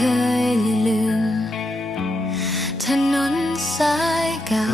เคยลืม ถนนสายเก่า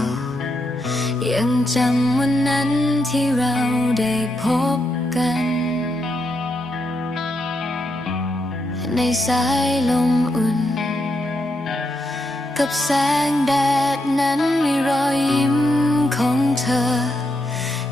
ยังจำวันนั้นที่เราได้พบกัน ในสายลมอุ่น กับแสงแดดนั้นมีรอยยิ้มของเธอ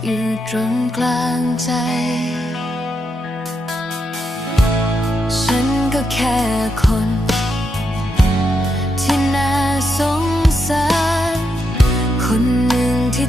อยู่ตรงกลางใจฉันก็แค่คน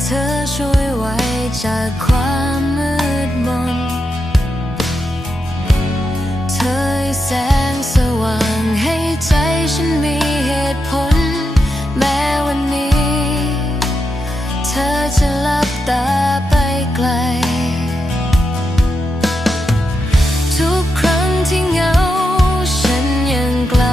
厕所外加宽。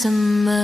สมอ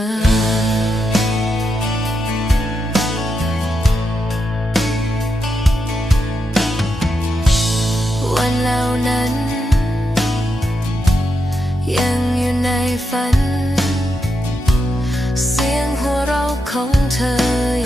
วันเหล่านั้น ยังอยู่ในฝัน เสียงหัวเราะของเธอ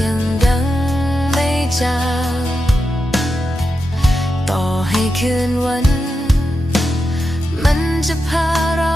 ยังดังไม่จางต่อให้คืนวัน มันจะพาเรา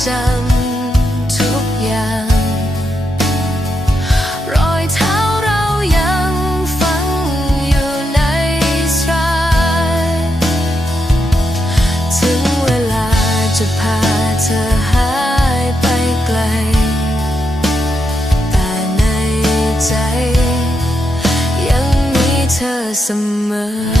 love.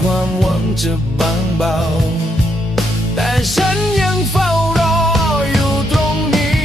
ความหวังจะบางเบา แต่ฉันยังเฝ้ารออยู่ตรงนี้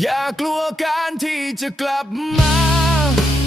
อย่ากลัวการที่จะกลับมา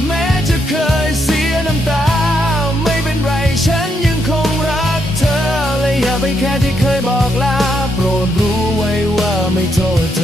แม้จะเคยเสียน้ำตา ไม่เป็นไรฉันยังคงรักเธอ และอย่าไปแค่ที่เคยบอกลา โปรดรู้ไว้ว่าไม่โทษ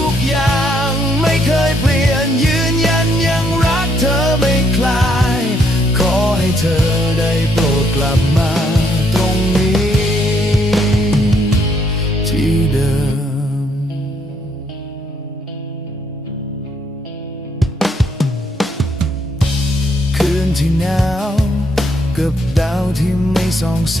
ส่องแส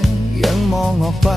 งยังมองออกไป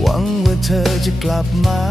หวังว่าเธอจะกลับมา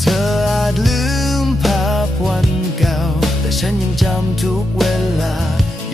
เธออาจลืมภาพวันเก่า แต่ฉันยังจำทุกเวลา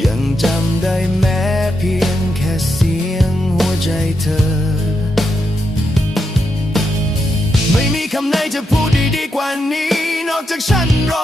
ยังจำได้แม้เพียงแค่เสียงหัวใจเธอ ไม่มีคำไหนจะพูดดีๆกว่านี้ นอกจากฉันรอ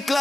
ที่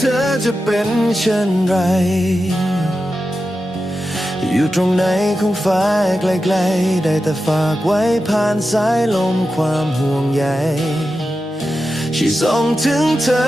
เธอจะเป็นเช่นไร อยู่ตรงไหนของฟ้าไกลๆ ได้แต่ฝากไว้ผ่านสายลมความห่วงใยที่ส่งถึงเธอ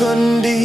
คนดี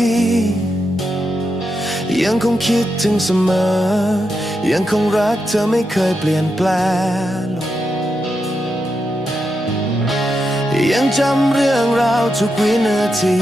ยังคงคิดถึงเสมอ ยังคงรักเธอไม่เคยเปลี่ยนแปลงยังจำเรื่องราวทุกวินาที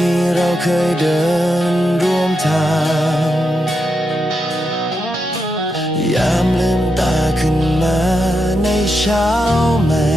ที่เราเคยเดินร่วมทาง ยามลืมตาขึ้นมาในเช้าใหม่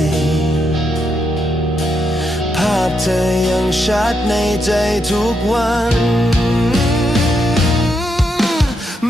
ภาพเธอยังชัดในใจทุกวัน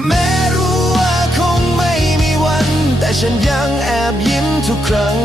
แม้รู้ว่าคงไม่มีวัน แต่ฉันยังแอบยิ้มทุกครั้ง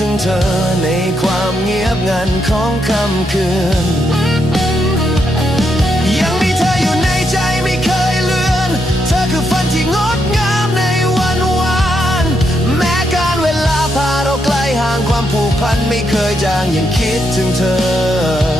ถึงเธอในความเงียบงันของค่ำคืน ยังมีเธออยู่ในใจไม่เคยเลือน เธอคือฝันที่งดงามในวันวาน แม้การเวลาพาเราไกลห่างความผูกพันไม่เคยจางยังคิดถึงเธอ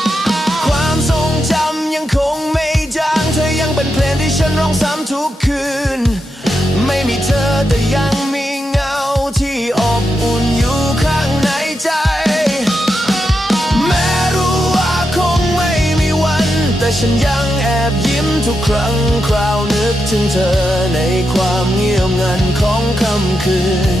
ถึงเธอในความเงียบงันของค่ำคืน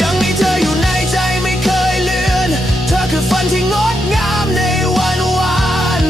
ยังมีเธออยู่ในใจไม่เคยเลือน เธอคือฝันที่งดงามในวันวาน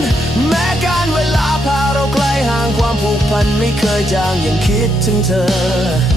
แม้การเวลาพาเราไกลห่างความผูกพันไม่เคยจางยังคิดถึงเธอ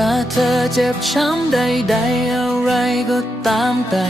ถ้าเธอเจ็บช้ำใดๆอะไรก็ตามแต่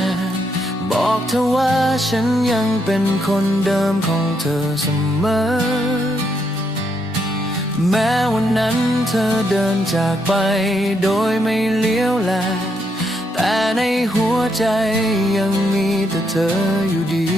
บอกเธอว่าฉันยังเป็นคนเดิมของเธอเสมอ แม้วันนั้นเธอเดินจากไปโดยไม่เลี้ยวแล แต่ในหัวใจยังมีแต่เธออยู่ดี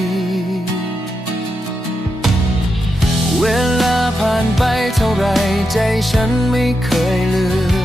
เวลาผ่านไปเท่าไรใจฉันไม่เคยลืม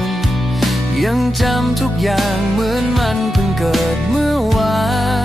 ยังจำทุกอย่างเหมือนมันเพิ่งเกิดเมื่อวาน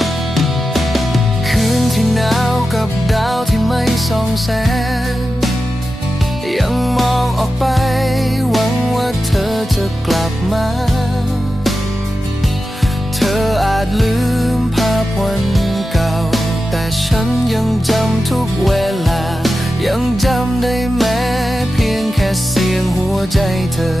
ธอ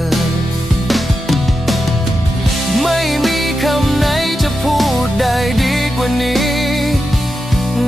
ไม่มีคำไหนจะพูดได้ดีกว่านี้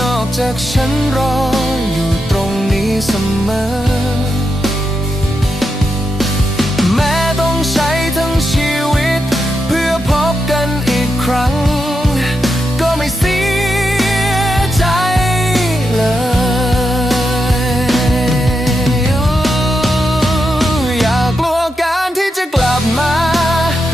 นอกจากฉันรออยู่ตรงนี้เสมอ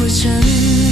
过程。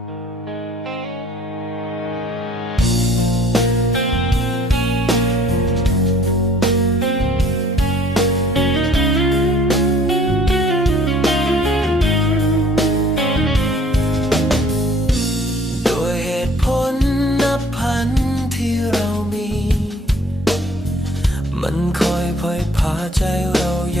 คอยเผยพาใจเราแย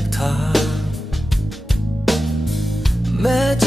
กทาง แม้ใจ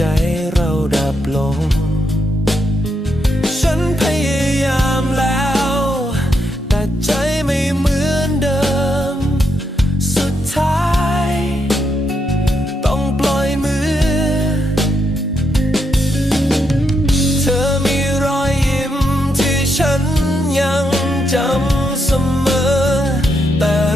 ใจเราดับลง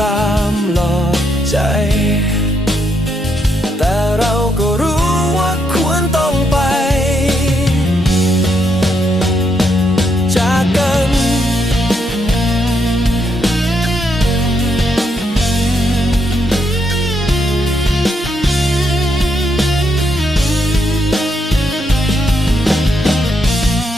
ตามหลอกใจ แต่เราก็รู้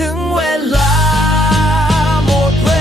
ถึงเวลา หมดเว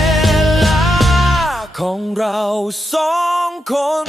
ลา ของเราสองคน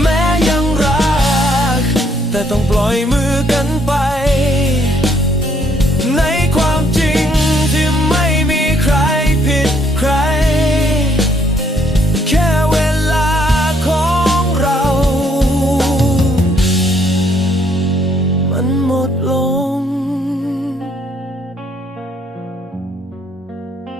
แม้ยังรัก แต่ต้องปล่อยมือกันไป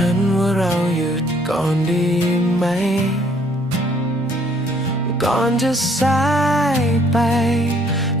ฉันว่าเราหยุดก่อนดีไหม ก่อนจะสายไป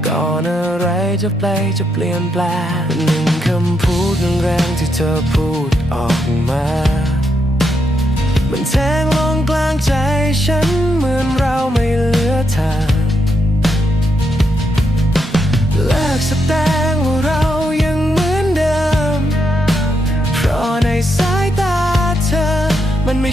ก่อนอะไรจะไปจะเปลี่ยนแปลงหนึ่งคำพูดแรงที่เธอพูดออกมา มันแทงลงกลางใจฉันเหมือนเราไม่เหลือทางเลิกแสดงว่าเรา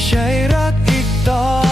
ใช่รักอีกต่อ